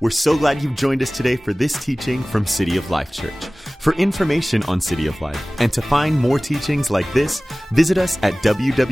We're so glad you've joined us today for this teaching from City of Life Church. For information on City of Life and to find more teachings like this, visit us at www.col.tv.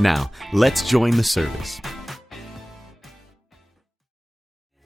Now, let's join the service.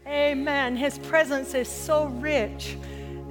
Amen. His presence is so rich.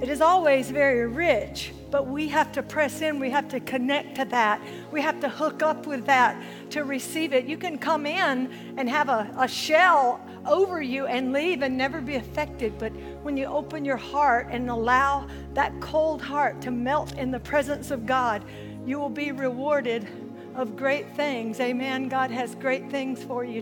It is always very rich, but we have to press in. We have to connect to that. We have to hook up with that to receive it. You can come in and have a, a shell over you and leave and never be affected. But when you open your heart and allow that cold heart to melt in the presence of God, you will be rewarded of great things. Amen. God has great things for you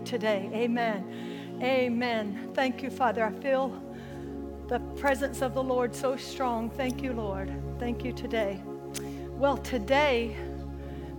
today. Amen. Amen. Thank you, Father. I feel the presence of the Lord so strong. Thank you, Lord. Thank you today. Well, today,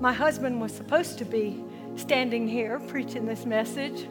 my husband was supposed to be standing here preaching this message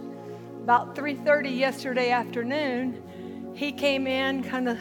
about 3:30 yesterday afternoon, he came in kind of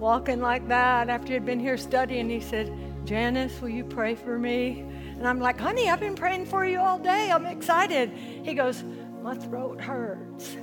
walking like that after he'd been here studying. He said, "Janice, will you pray for me?" And I'm like, "Honey, I've been praying for you all day. I'm excited." He goes, "My throat hurts."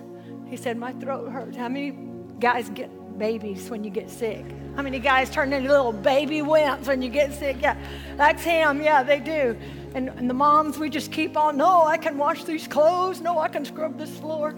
He said, "My throat hurts." How many guys get babies when you get sick? How many guys turn into little baby wimps when you get sick? Yeah, that's him. Yeah, they do. And, and the moms, we just keep on, no, I can wash these clothes. No, I can scrub this floor.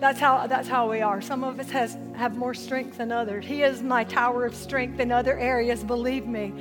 That's how, that's how we are. Some of us has, have more strength than others. He is my tower of strength in other areas, believe me.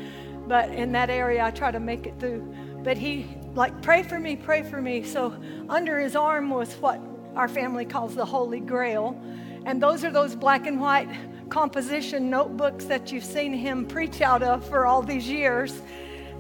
But in that area, I try to make it through. But he, like, pray for me, pray for me. So under his arm was what our family calls the Holy Grail. And those are those black and white composition notebooks that you've seen him preach out of for all these years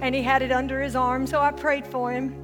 and he had it under his arm. So I prayed for him.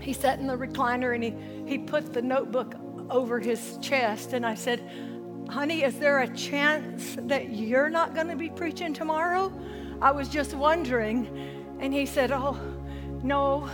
He sat in the recliner and he, he put the notebook over his chest. And I said, Honey, is there a chance that you're not going to be preaching tomorrow? I was just wondering. And he said, Oh, no.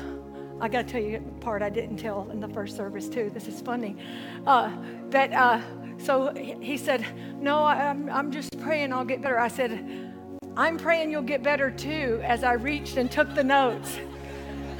I got to tell you the part I didn't tell in the first service, too. This is funny. Uh, that, uh, so he said, No, I'm, I'm just praying I'll get better. I said, I'm praying you'll get better too as I reached and took the notes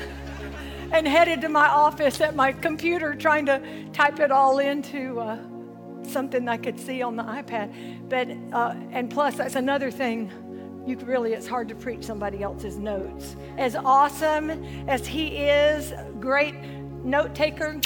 and headed to my office at my computer trying to type it all into uh, something I could see on the iPad. But, uh, and plus, that's another thing. You really, it's hard to preach somebody else's notes. As awesome as he is, great note taker.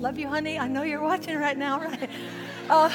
Love you, honey. I know you're watching right now, right? Uh,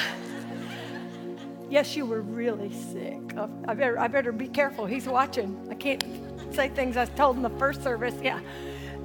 Yes, you were really sick. Oh, I better, I better be careful. He's watching. I can't say things I told in the first service. Yeah.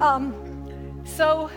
Um, so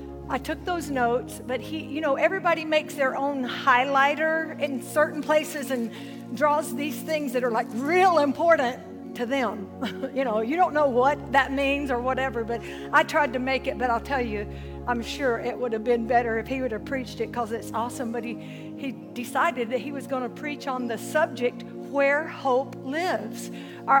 I took those notes, but he, you know, everybody makes their own highlighter in certain places and draws these things that are like real important to them. you know, you don't know what that means or whatever, but I tried to make it, but I'll tell you, I'm sure it would have been better if he would have preached it because it's awesome, but he he decided that he was going to preach on the subject where hope lives. Our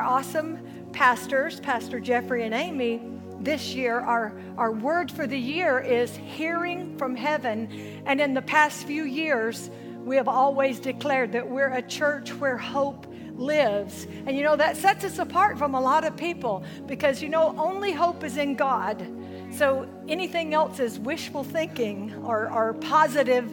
awesome pastors, Pastor Jeffrey and Amy, this year, our, our word for the year is hearing from heaven. And in the past few years, we have always declared that we're a church where hope lives. And you know, that sets us apart from a lot of people because you know, only hope is in God. So anything else is wishful thinking or, or positive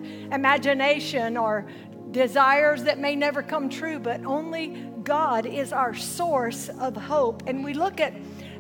imagination or desires that may never come true, but only God is our source of hope. And we look at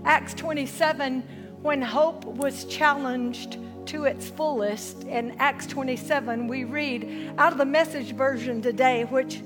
Acts 27 when hope was challenged to its fullest. In Acts 27, we read out of the message version today, which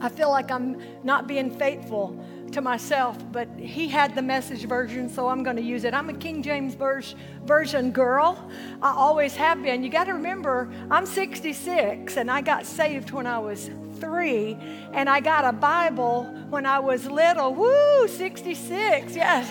I feel like I'm not being faithful to myself, but he had the message version, so I'm going to use it. I'm a King James version girl. I always have been. You got to remember, I'm 66 and I got saved when I was three, and I got a Bible when I was little. Woo, 66, yes.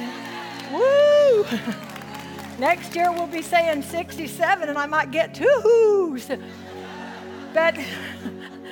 Woo. Next year we'll be saying 67 and I might get two whoos. But, but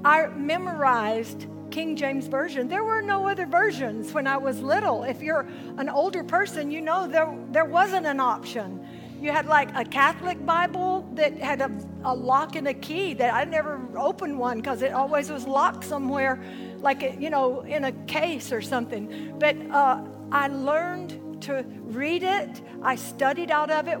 I memorized King James Version. There were no other versions when I was little. If you're an older person, you know there, there wasn't an option. You had like a Catholic Bible that had a, a lock and a key that I never opened one because it always was locked somewhere, like, you know, in a case or something. But uh, I learned to read it. I studied out of it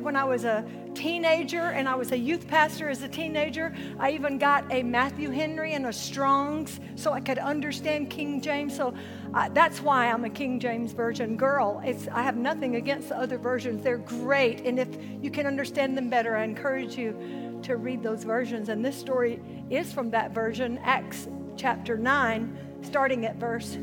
when I was a teenager and I was a youth pastor as a teenager. I even got a Matthew Henry and a Strong's so I could understand King James. So uh, that's why I'm a King James Version girl. It's, I have nothing against the other versions, they're great. And if you can understand them better, I encourage you to read those versions. And this story is from that version, Acts chapter 9, starting at verse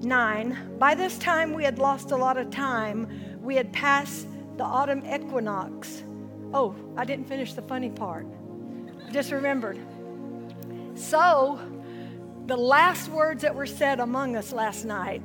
9. By this time, we had lost a lot of time. We had passed the autumn equinox. Oh, I didn't finish the funny part. Just remembered. So, the last words that were said among us last night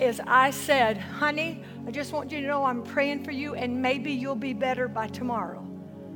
is I said, honey, I just want you to know I'm praying for you and maybe you'll be better by tomorrow.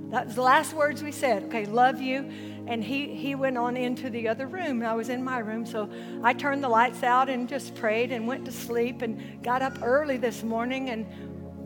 That was the last words we said. Okay, love you. And he, he went on into the other room. I was in my room. So I turned the lights out and just prayed and went to sleep and got up early this morning and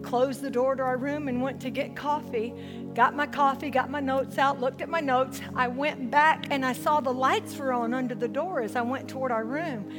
closed the door to our room and went to get coffee. Got my coffee, got my notes out, looked at my notes. I went back and I saw the lights were on under the door as I went toward our room.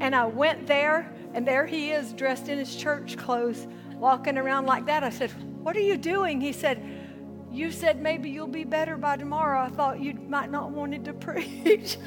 And I went there, and there he is dressed in his church clothes, walking around like that. I said, What are you doing? He said, You said maybe you'll be better by tomorrow. I thought you might not wanted to preach.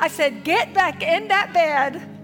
I said, Get back in that bed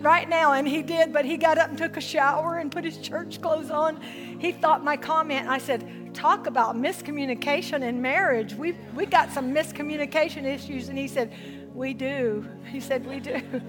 right now. And he did, but he got up and took a shower and put his church clothes on. He thought my comment, I said, talk about miscommunication in marriage. We, we got some miscommunication issues. And he said, we do. He said, we do.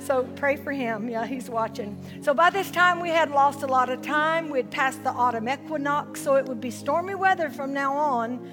So pray for him. Yeah, he's watching. So by this time, we had lost a lot of time. We'd passed the autumn equinox, so it would be stormy weather from now on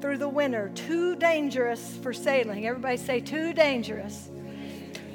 through the winter. Too dangerous for sailing. Everybody say, too dangerous.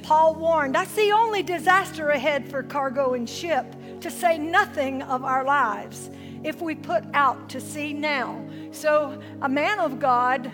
Paul warned, that's the only disaster ahead for cargo and ship, to say nothing of our lives if we put out to sea now. So, a man of God,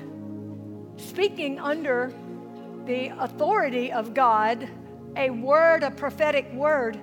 speaking under the authority of God, a word, a prophetic word,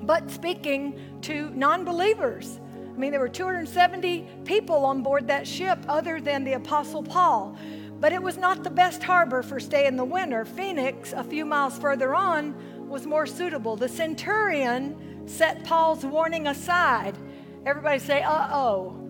but speaking to non believers. I mean, there were 270 people on board that ship other than the Apostle Paul. But it was not the best harbor for stay in the winter. Phoenix, a few miles further on, was more suitable. The centurion set Paul's warning aside. Everybody say, uh oh.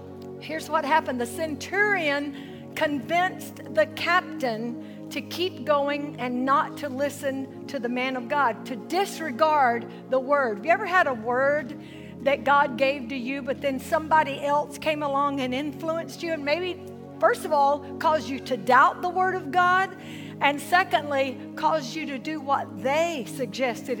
Here's what happened the centurion convinced the captain to keep going and not to listen to the man of God, to disregard the word. Have you ever had a word that God gave to you, but then somebody else came along and influenced you? And maybe first of all, cause you to doubt the Word of God, and secondly, cause you to do what they suggested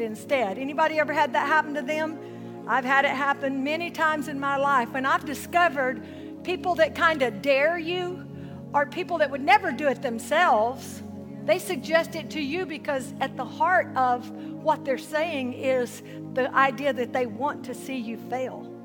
instead. Anybody ever had that happen to them? I've had it happen many times in my life, and I've discovered people that kind of dare you are people that would never do it themselves. They suggest it to you because at the heart of what they're saying is the idea that they want to see you fail.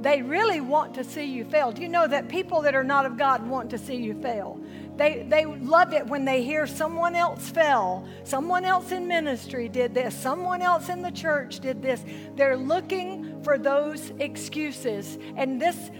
They really want to see you fail. Do you know that people that are not of God want to see you fail? They, they love it when they hear someone else fell, someone else in ministry did this, someone else in the church did this. They're looking for those excuses. And this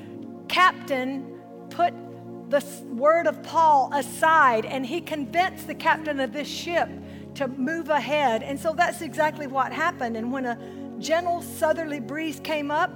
captain put the word of Paul aside and he convinced the captain of this ship to move ahead. And so that's exactly what happened. And when a gentle southerly breeze came up,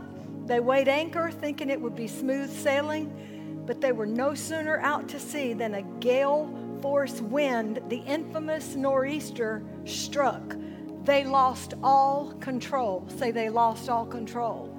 they weighed anchor thinking it would be smooth sailing, but they were no sooner out to sea than a gale force wind, the infamous nor'easter, struck. They lost all control. Say they lost all control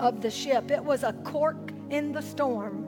of the ship. It was a cork in the storm.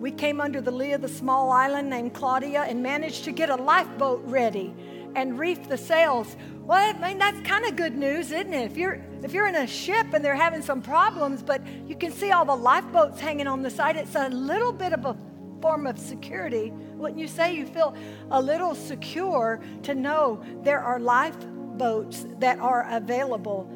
We came under the lee of the small island named Claudia and managed to get a lifeboat ready and reef the sails. Well, I mean, that's kind of good news, isn't it? If you're, if you're in a ship and they're having some problems, but you can see all the lifeboats hanging on the side, it's a little bit of a form of security. Wouldn't you say you feel a little secure to know there are lifeboats that are available?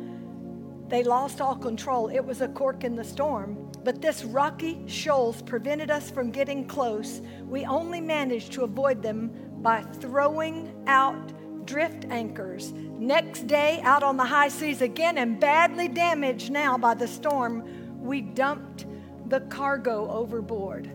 They lost all control. It was a cork in the storm. But this rocky shoals prevented us from getting close. We only managed to avoid them by throwing out drift anchors. Next day, out on the high seas again and badly damaged now by the storm, we dumped the cargo overboard.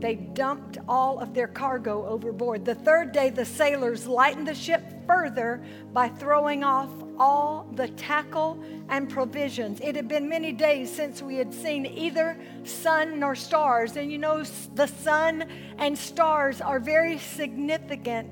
They dumped all of their cargo overboard. The third day, the sailors lightened the ship further by throwing off all the tackle and provisions. It had been many days since we had seen either sun nor stars. And you know, the sun and stars are very significant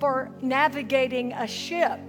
for navigating a ship.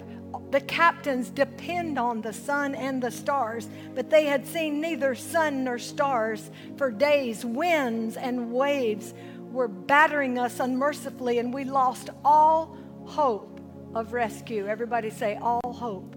The captains depend on the sun and the stars, but they had seen neither sun nor stars for days. Winds and waves were battering us unmercifully, and we lost all hope of rescue. Everybody say, all hope.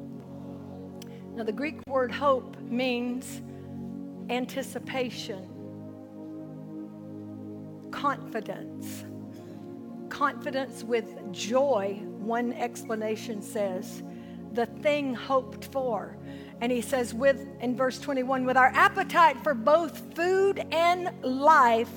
Now, the Greek word hope means anticipation, confidence. Confidence with joy, one explanation says. The thing hoped for. And he says, with, in verse 21, with our appetite for both food and life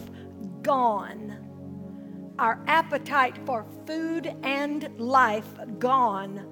gone. Our appetite for food and life gone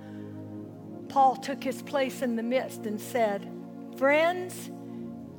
Paul took his place in the midst and said, Friends,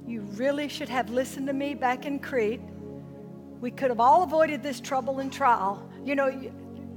you really should have listened to me back in Crete. We could have all avoided this trouble and trial. You know,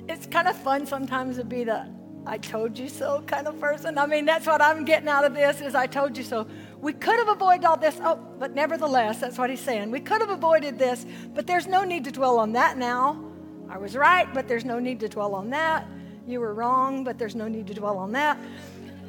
it's kind of fun sometimes to be the I told you so kind of person. I mean, that's what I'm getting out of this is I told you so. We could have avoided all this. Oh, but nevertheless, that's what he's saying. We could have avoided this, but there's no need to dwell on that now. I was right, but there's no need to dwell on that. You were wrong, but there's no need to dwell on that.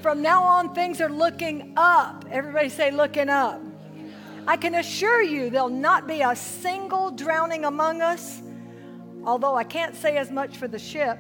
From now on, things are looking up. Everybody say, looking up. I can assure you there'll not be a single drowning among us. Although I can't say as much for the ship,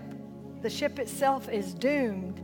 the ship itself is doomed.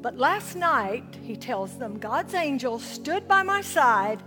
But last night, he tells them, God's angel stood by my side,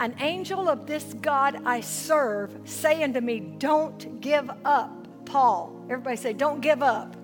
an angel of this God I serve, saying to me, Don't give up, Paul. Everybody say, Don't give up.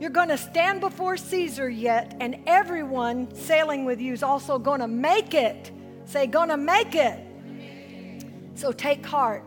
You're going to stand before Caesar yet, and everyone sailing with you is also going to make it. Say, going to make it. So take heart.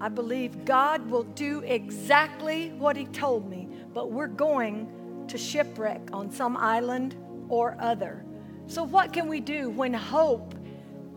I believe God will do exactly what He told me, but we're going to shipwreck on some island or other. So, what can we do when hope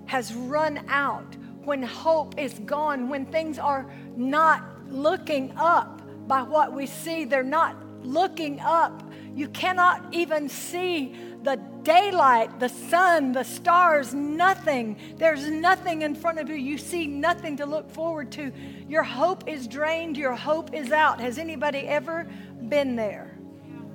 has run out, when hope is gone, when things are not looking up by what we see? They're not looking up. You cannot even see the daylight, the sun, the stars, nothing. There's nothing in front of you. You see nothing to look forward to. Your hope is drained, your hope is out. Has anybody ever been there?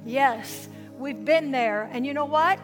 Yes, we've been there. And you know what?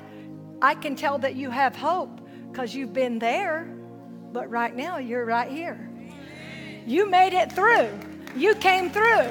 I can tell that you have hope because you've been there, but right now you're right here. You made it through, you came through.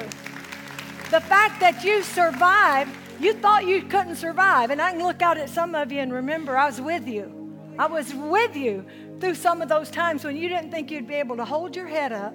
The fact that you survived, you thought you couldn't survive. And I can look out at some of you and remember I was with you. I was with you through some of those times when you didn't think you'd be able to hold your head up.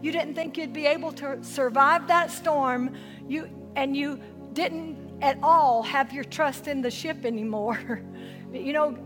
You didn't think you'd be able to survive that storm. You and you didn't at all have your trust in the ship anymore. you know,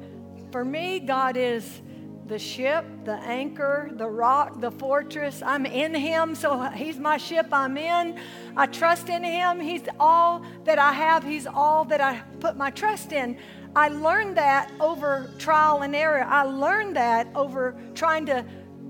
for me, God is the ship, the anchor, the rock, the fortress. I'm in Him, so He's my ship I'm in. I trust in Him. He's all that I have, He's all that I put my trust in. I learned that over trial and error. I learned that over trying to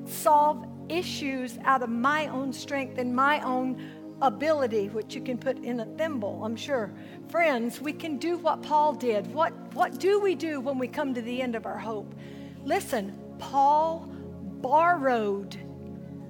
solve issues out of my own strength and my own ability, which you can put in a thimble, I'm sure. Friends, we can do what Paul did. What, what do we do when we come to the end of our hope? Listen, Paul borrowed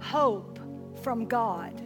hope from God.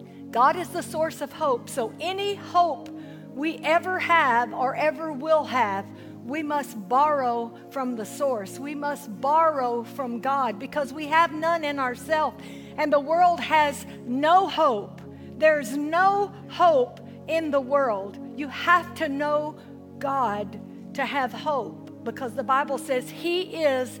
God is the source of hope. So, any hope we ever have or ever will have, we must borrow from the source. We must borrow from God because we have none in ourselves. And the world has no hope. There's no hope in the world. You have to know God to have hope because the Bible says He is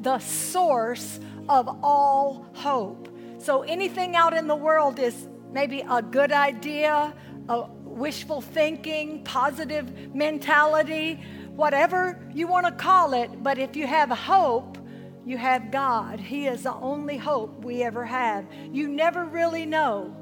the source of all hope. So anything out in the world is maybe a good idea, a wishful thinking, positive mentality, whatever you want to call it. But if you have hope, you have God. He is the only hope we ever have. You never really know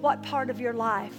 what part of your life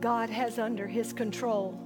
God has under His control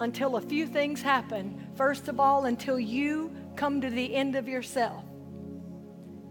until a few things happen. First of all, until you come to the end of yourself.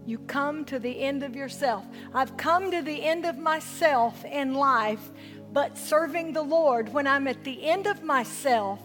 You come to the end of yourself. I've come to the end of myself in life But serving the Lord, when I'm at the end of myself,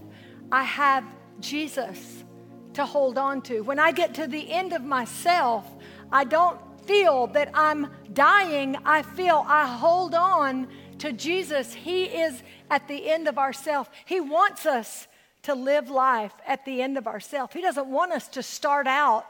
I have Jesus to hold on to. When I get to the end of myself, I don't feel that I'm dying. I feel I hold on to Jesus. He is at the end of ourself. He wants us to live life at the end of ourself. He doesn't want us to start out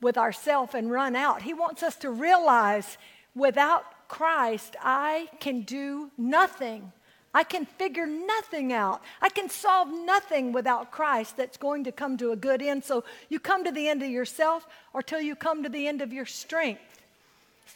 with ourself and run out. He wants us to realize without Christ, I can do nothing. I can figure nothing out. I can solve nothing without Christ that's going to come to a good end. So you come to the end of yourself or till you come to the end of your strength,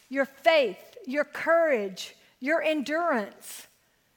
your faith, your courage, your endurance,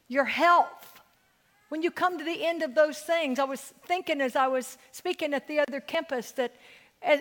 your health. When you come to the end of those things, I was thinking as I was speaking at the other campus that uh,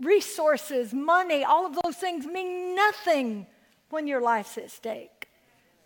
resources, money, all of those things mean nothing when your life's at stake.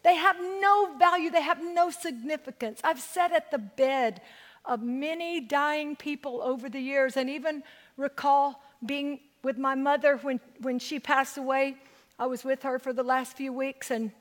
They have no value, they have no significance. I've sat at the bed of many dying people over the years and even recall being with my mother when, when she passed away. I was with her for the last few weeks and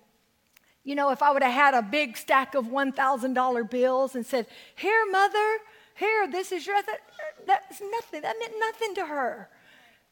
you know, if I would have had a big stack of $1,000 bills and said, Here, mother, here, this is your, that, that's nothing. That meant nothing to her.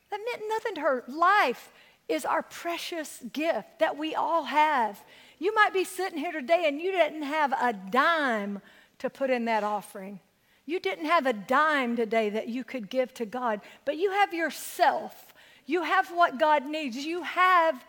That meant nothing to her. Life is our precious gift that we all have. You might be sitting here today and you didn't have a dime to put in that offering. You didn't have a dime today that you could give to God, but you have yourself. You have what God needs. You have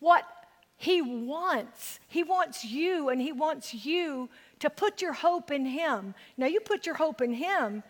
what He wants. He wants you, and He wants you to put your hope in Him. Now, you put your hope in Him,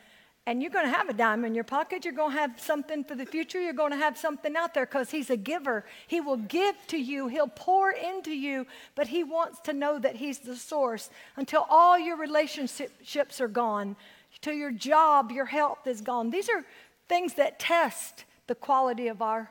and you're going to have a dime in your pocket. You're going to have something for the future. You're going to have something out there because He's a giver. He will give to you, He'll pour into you, but He wants to know that He's the source until all your relationships are gone, till your job, your health is gone. These are things that test the quality of our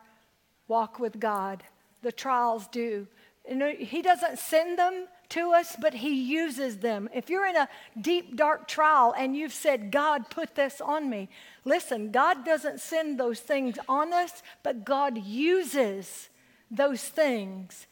walk with God. The trials do. And he doesn't send them to us, but He uses them. If you're in a deep, dark trial and you've said, God, put this on me, listen, God doesn't send those things on us, but God uses those things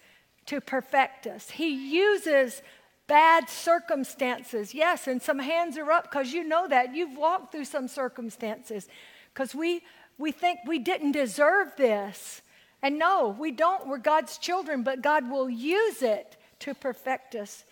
to perfect us. He uses bad circumstances. Yes, and some hands are up because you know that. You've walked through some circumstances because we, we think we didn't deserve this. And no, we don't. We're God's children, but God will use it to perfect us.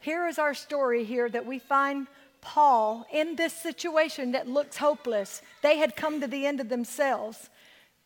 Here is our story here that we find Paul in this situation that looks hopeless. They had come to the end of themselves.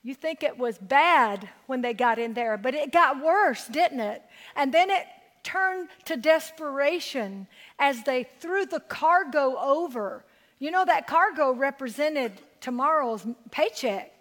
You think it was bad when they got in there, but it got worse, didn't it? And then it turned to desperation as they threw the cargo over. You know, that cargo represented tomorrow's paycheck.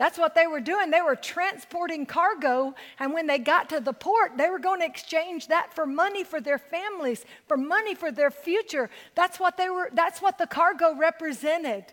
That's what they were doing. They were transporting cargo, and when they got to the port, they were going to exchange that for money for their families, for money for their future. That's what they were that's what the cargo represented.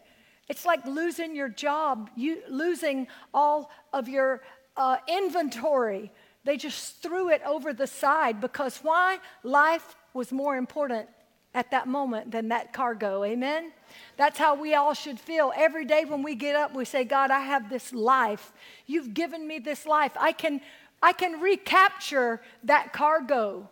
It's like losing your job, you losing all of your uh, inventory. They just threw it over the side because why? Life was more important at that moment than that cargo. Amen? That's how we all should feel. Every day when we get up, we say, God, I have this life. You've given me this life. I can, I can recapture that cargo,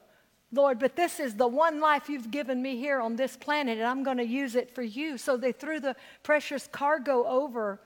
Lord, but this is the one life you've given me here on this planet, and I'm going to use it for you. So they threw the precious cargo over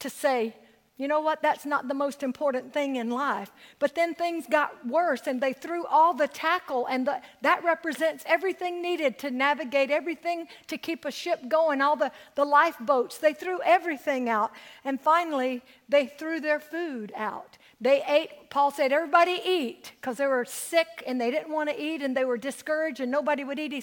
to say, you know what? That's not the most important thing in life. But then things got worse and they threw all the tackle, and the, that represents everything needed to navigate, everything to keep a ship going, all the, the lifeboats. They threw everything out. And finally, they threw their food out. They ate, Paul said, everybody eat, because they were sick and they didn't want to eat and they were discouraged and nobody would eat. He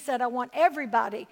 said, I want everybody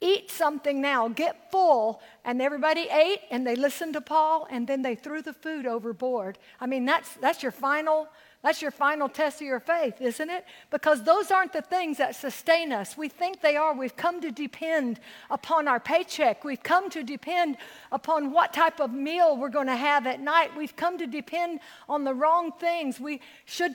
eat something now, get full. And everybody ate and they listened to Paul and then they threw the food overboard. I mean, that's, that's your final that's your final test of your faith, isn't it? Because those aren't the things that sustain us. We think they are. We've come to depend upon our paycheck. We've come to depend upon what type of meal we're going to have at night. We've come to depend on the wrong things. We should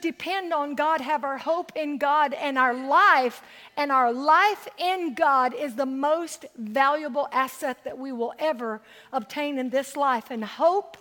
depend on God, have our hope in God and our life. And our life in God is the most valuable asset that we will ever obtain in this life. And hope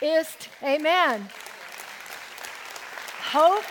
is, amen. Hope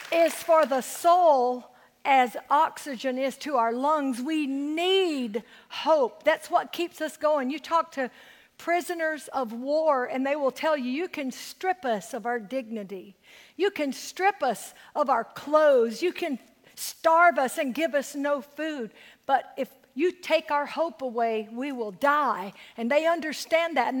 is for the soul as oxygen is to our lungs. We need hope. That's what keeps us going. You talk to prisoners of war, and they will tell you, you can strip us of our dignity. You can strip us of our clothes. You can starve us and give us no food. But if you take our hope away, we will die. And they understand that. And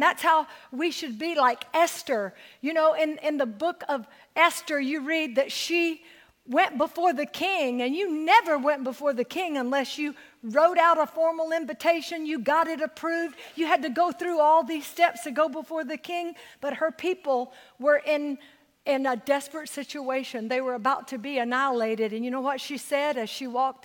that's how we should be like Esther. You know, in, in the book of Esther, you read that she went before the king, and you never went before the king unless you wrote out a formal invitation, you got it approved. You had to go through all these steps to go before the king, but her people were in in a desperate situation. They were about to be annihilated. And you know what she said as she walked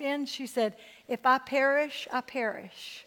in? She said, If I perish, I perish.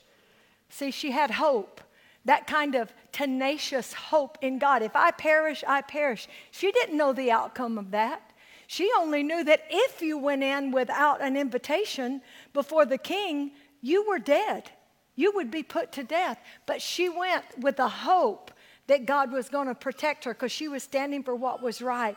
See, she had hope, that kind of tenacious hope in God. If I perish, I perish. She didn't know the outcome of that. She only knew that if you went in without an invitation before the king, you were dead. You would be put to death. But she went with a hope that God was going to protect her because she was standing for what was right.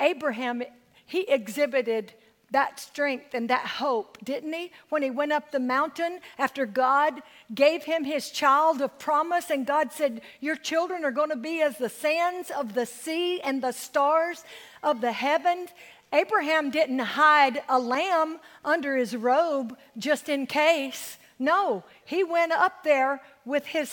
Abraham, he exhibited that strength and that hope, didn't he? When he went up the mountain after God gave him his child of promise, and God said, Your children are going to be as the sands of the sea and the stars of the heavens. Abraham didn't hide a lamb under his robe just in case. No, he went up there with his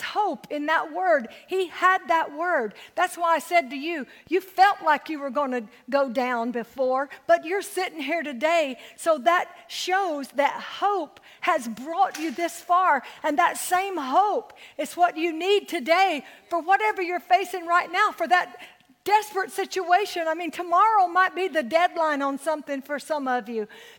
hope in that word. He had that word. That's why I said to you, you felt like you were going to go down before, but you're sitting here today. So that shows that hope has brought you this far. And that same hope is what you need today for whatever you're facing right now, for that desperate situation. I mean, tomorrow might be the deadline on something for some of you.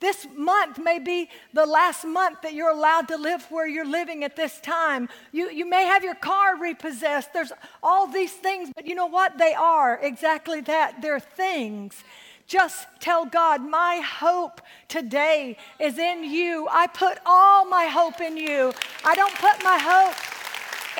This month may be the last month that you're allowed to live where you're living at this time. You, you may have your car repossessed. There's all these things, but you know what? They are exactly that. They're things. Just tell God, my hope today is in you. I put all my hope in you. I don't put my hope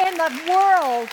in the world.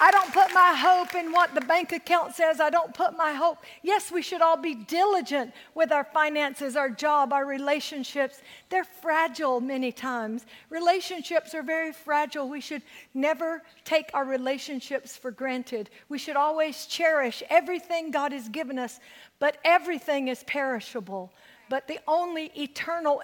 I don't put my hope in what the bank account says. I don't put my hope. Yes, we should all be diligent with our finances, our job, our relationships. They're fragile many times. Relationships are very fragile. We should never take our relationships for granted. We should always cherish everything God has given us, but everything is perishable. But the only eternal,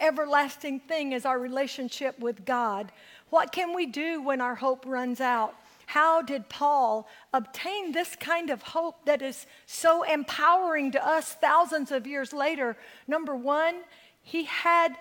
everlasting thing is our relationship with God. What can we do when our hope runs out? How did Paul obtain this kind of hope that is so empowering to us thousands of years later? Number one, he had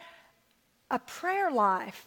a prayer life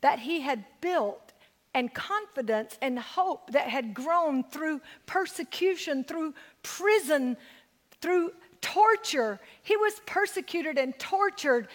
that he had built and confidence and hope that had grown through persecution, through prison, through torture. He was persecuted and tortured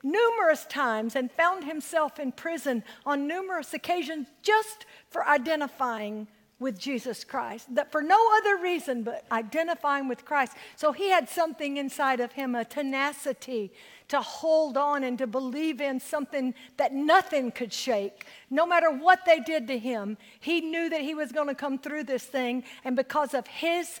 numerous times and found himself in prison on numerous occasions just for identifying with Jesus Christ. That for no other reason but identifying with Christ. So he had something inside of him, a tenacity to hold on and to believe in something that nothing could shake. No matter what they did to him, he knew that he was going to come through this thing. And because of his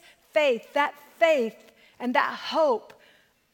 faith, that faith and that hope,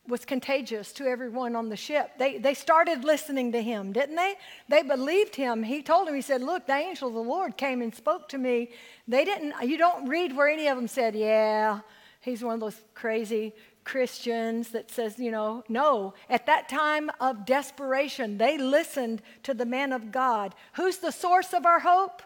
was contagious to everyone on the ship. They, they started listening to him, didn't they? They believed him. He told them, he said, Look, the angel of the Lord came and spoke to me. They didn't, you don't read where any of them said, Yeah, he's one of those crazy Christians that says, you know, no. At that time of desperation, they listened to the man of God. Who's the source of our hope?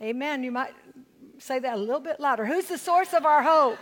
Amen. You might say that a little bit louder. Who's the source of our hope?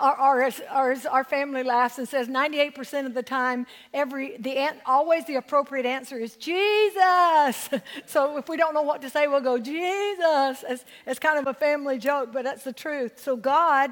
Our family laughs and says 98% of the time, every, the, always the appropriate answer is Jesus. so if we don't know what to say, we'll go, Jesus. It's, it's kind of a family joke, but that's the truth. So God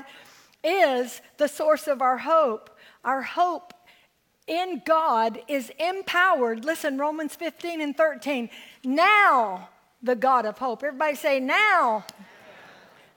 is the source of our hope. Our hope in God is empowered. Listen, Romans 15 and 13. Now, the God of hope. Everybody say, now.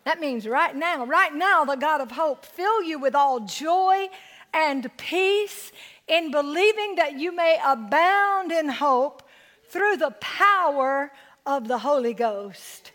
That means right now, right now, the God of hope fill you with all joy and peace in believing that you may abound in hope through the power of the Holy Ghost.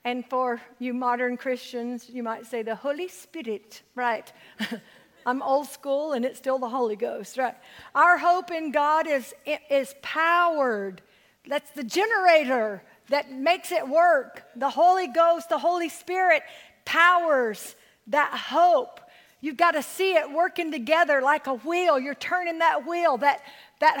And for you modern Christians, you might say the Holy Spirit, right? I'm old school and it's still the Holy Ghost, right? Our hope in God is, is powered. That's the generator that makes it work. The Holy Ghost, the Holy Spirit powers that hope. You've got to see it working together like a wheel. You're turning that wheel. That, that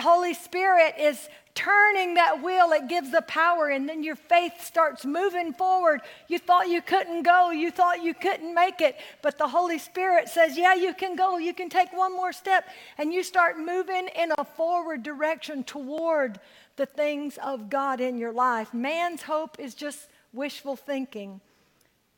Holy Spirit is turning that wheel, it gives the power, and then your faith starts moving forward. You thought you couldn't go, you thought you couldn't make it, but the Holy Spirit says, Yeah, you can go, you can take one more step, and you start moving in a forward direction toward the things of God in your life. Man's hope is just wishful thinking.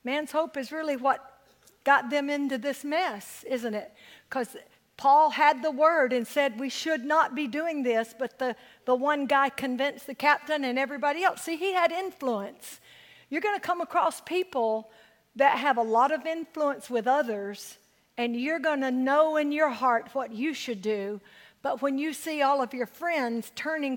Man's hope is really what got them into this mess, isn't it? Because Paul had the word and said we should not be doing this, but the, the one guy convinced the captain and everybody else. See, he had influence. You're going to come across people that have a lot of influence with others, and you're going to know in your heart what you should do. But when you see all of your friends turning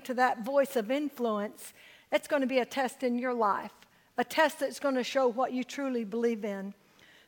to that voice of influence, it's going to be a test in your life, a test that's going to show what you truly believe in.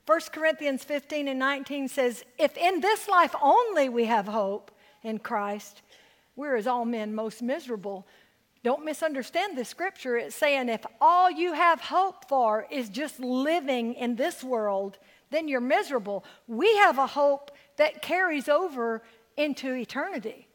1 Corinthians 15 and 19 says, If in this life only we have hope in Christ, we're as all men most miserable. Don't misunderstand the scripture. It's saying if all you have hope for is just living in this world, then you're miserable. We have a hope that carries over into eternity.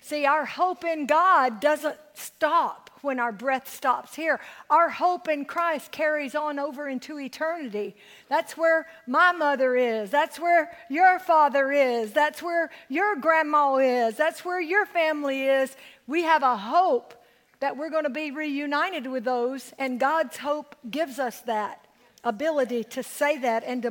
See, our hope in God doesn't stop when our breath stops here. Our hope in Christ carries on over into eternity. That's where my mother is. That's where your father is. That's where your grandma is. That's where your family is. We have a hope that we're going to be reunited with those, and God's hope gives us that ability to say that and to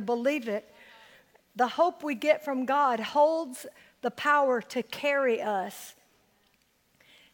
believe it. The hope we get from God holds the power to carry us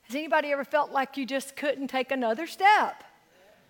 has anybody ever felt like you just couldn't take another step?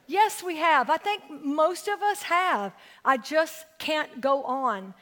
Yes, we have. I think most of us have. I just can't go on.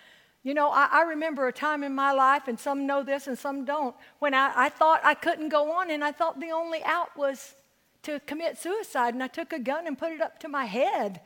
You know, I, I, remember a time in my life, and some know this and some don't, when I, I thought I couldn't go on, and I thought the only out was to commit suicide. And I took a gun and put it up to my head,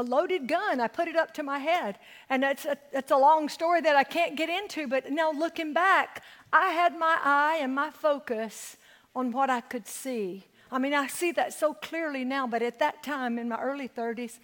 a loaded gun. I put it up to my head. And that's a, that's a long story that I can't get into, but now looking back, I had my eye and my focus on what I could see. I mean, I see that so clearly now, but at that time in my early 30s,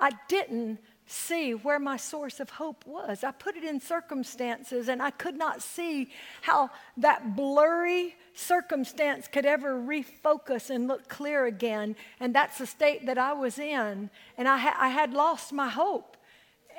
I didn't see where my source of hope was. I put it in circumstances, and I could not see how that blurry circumstance could ever refocus and look clear again. And that's the state that I was in. And I, ha- I had lost my hope.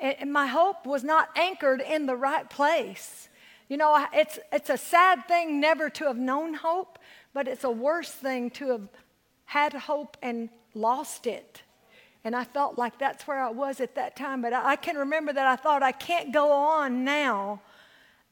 And my hope was not anchored in the right place. You know, it's, it's a sad thing never to have known hope, but it's a worse thing to have had hope and lost it. And I felt like that's where I was at that time. But I, I can remember that I thought, I can't go on now.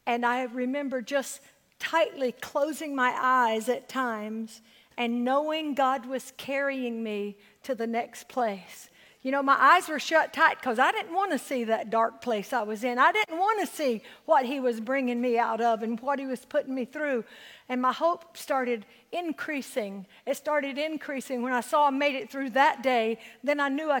And I remember just tightly closing my eyes at times and knowing God was carrying me to the next place. You know, my eyes were shut tight because I didn't want to see that dark place I was in. I didn't want to see what He was bringing me out of and what He was putting me through. And my hope started increasing. It started increasing when I saw I made it through that day. Then I knew I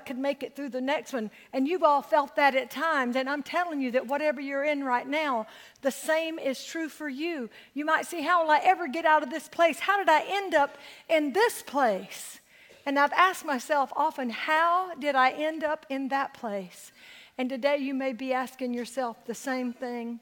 could make it through the next one. And you've all felt that at times. And I'm telling you that whatever you're in right now, the same is true for you. You might see, how will I ever get out of this place? How did I end up in this place? And I've asked myself often, how did I end up in that place? And today you may be asking yourself the same thing.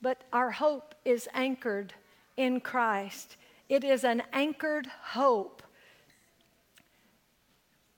But our hope is anchored in Christ, it is an anchored hope.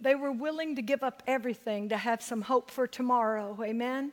They were willing to give up everything to have some hope for tomorrow. Amen?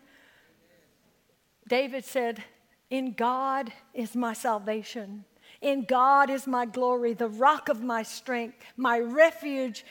David said, In God is my salvation. In God is my glory, the rock of my strength. My refuge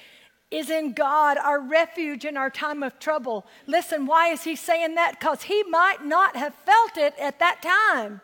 is in God, our refuge in our time of trouble. Listen, why is he saying that? Because he might not have felt it at that time.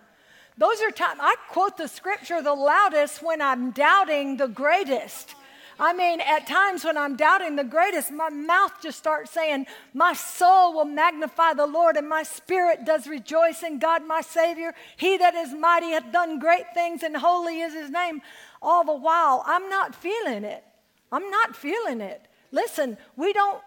Those are times, I quote the scripture the loudest when I'm doubting the greatest. I mean, at times when I'm doubting the greatest, my mouth just starts saying, My soul will magnify the Lord, and my spirit does rejoice in God, my Savior. He that is mighty hath done great things, and holy is his name. All the while, I'm not feeling it. I'm not feeling it. Listen, we don't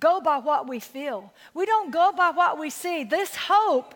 go by what we feel. We don't go by what we see. This hope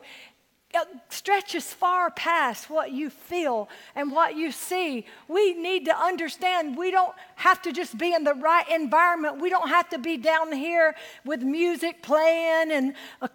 Uh, stretches far past what you feel and what you see. We need to understand we don't have to just be in the right environment. We don't have to be down here with music playing and a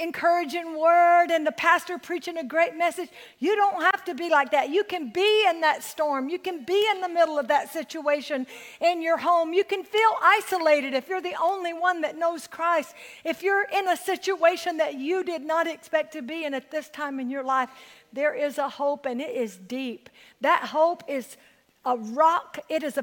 encouraging word and the pastor preaching a great message. You don't have to be like that. You can be in that storm. You can be in the middle of that situation in your home. You can feel isolated if you're the only one that knows Christ. If you're in a situation that you did not expect to be in at this time in your life, there is a hope and it is deep. That hope is a rock, it is a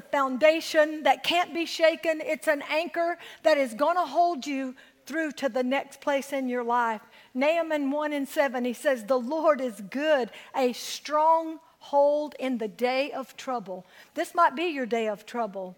foundation that can't be shaken. It's an anchor that is going to hold you through to the next place in your life. Nahum 1 and 7, he says, The Lord is good, a strong hold in the day of trouble. This might be your day of trouble.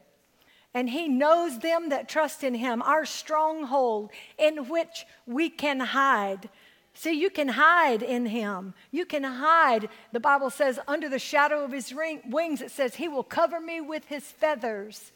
And he knows them that trust in him, our stronghold in which we can hide. See, you can hide in him. You can hide. The Bible says, under the shadow of his ring, wings, it says, He will cover me with his feathers,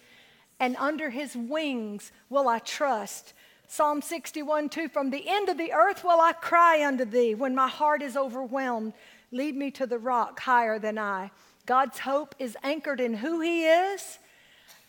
and under his wings will I trust. Psalm 61 2 From the end of the earth will I cry unto thee when my heart is overwhelmed. Lead me to the rock higher than I. God's hope is anchored in who he is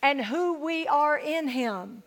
and who we are in him.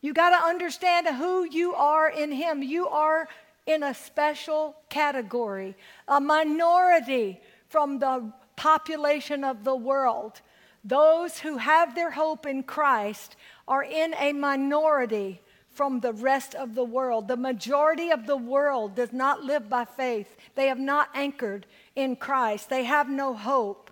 You got to understand who you are in him. You are in a special category, a minority from the population of the world. Those who have their hope in Christ are in a minority from the rest of the world. The majority of the world does not live by faith. They have not anchored in Christ. They have no hope.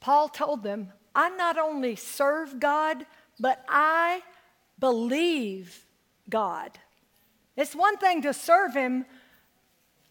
Paul told them, I not only serve God, but I believe God. It's one thing to serve Him.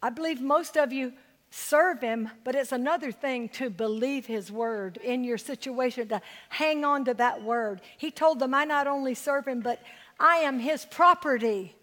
I believe most of you serve Him, but it's another thing to believe His word in your situation, to hang on to that word. He told them, I not only serve Him, but I am His property.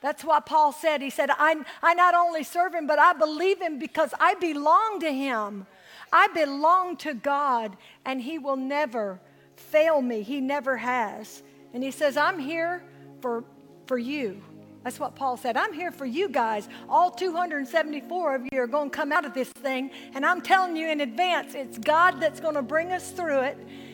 That's what Paul said. He said, I, I not only serve Him, but I believe Him because I belong to Him. I belong to God, and He will never fail me. He never has. And He says, I'm here for, for you. That's what Paul said. I'm here for you guys. All 274 of you are going to come out of this thing. And I'm telling you in advance, it's God that's going to bring us through it.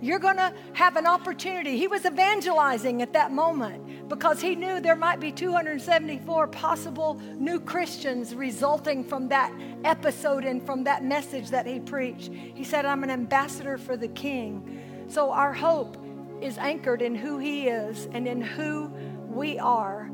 You're going to have an opportunity. He was evangelizing at that moment because he knew there might be 274 possible new Christians resulting from that episode and from that message that he preached. He said, I'm an ambassador for the king. So our hope is anchored in who he is and in who we are.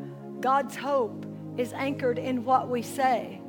God's hope is anchored in what we say.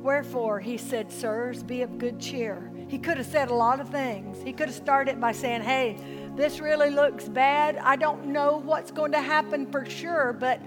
Wherefore, he said, Sirs, be of good cheer. He could have said a lot of things. He could have started by saying, Hey, this really looks bad. I don't know what's going to happen for sure, but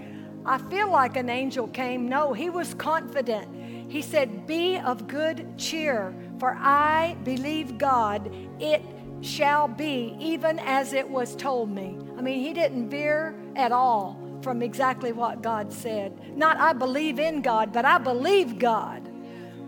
I feel like an angel came. No, he was confident. He said, Be of good cheer, for I believe God, it shall be even as it was told me. I mean, he didn't veer at all from exactly what God said. Not I believe in God, but I believe God.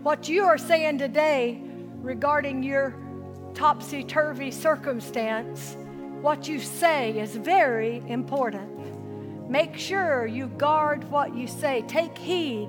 What you are saying today regarding your topsy turvy circumstance, what you say is very important. Make sure you guard what you say. Take heed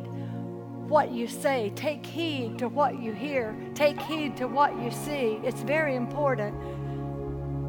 what you say. Take heed to what you hear. Take heed to what you see. It's very important.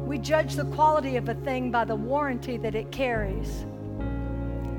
We judge the quality of a thing by the warranty that it carries.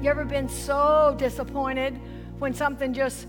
You ever been so disappointed when something just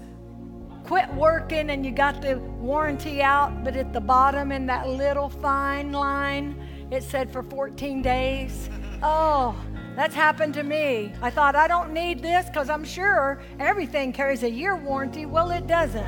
quit working and you got the warranty out, but at the bottom in that little fine line, it said for 14 days? Oh, that's happened to me. I thought, I don't need this because I'm sure everything carries a year warranty. Well, it doesn't.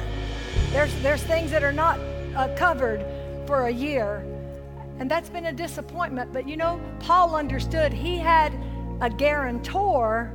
There's, there's things that are not uh, covered for a year. And that's been a disappointment. But you know, Paul understood he had a guarantor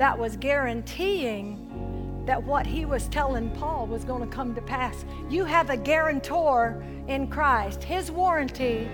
that was guaranteeing that what he was telling Paul was going to come to pass. You have a guarantor in Christ. His warranty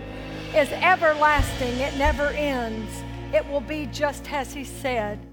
is everlasting, it never ends. It will be just as he said.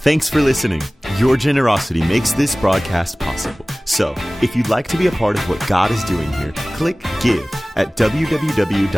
Thanks for listening. Your generosity makes this broadcast possible. So, if you'd like to be a part of what God is doing here, click Give at www.col.tv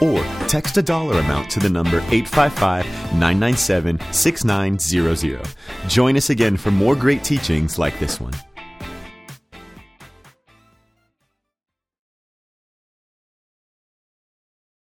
or text a dollar amount to the number 855 997 6900. Join us again for more great teachings like this one.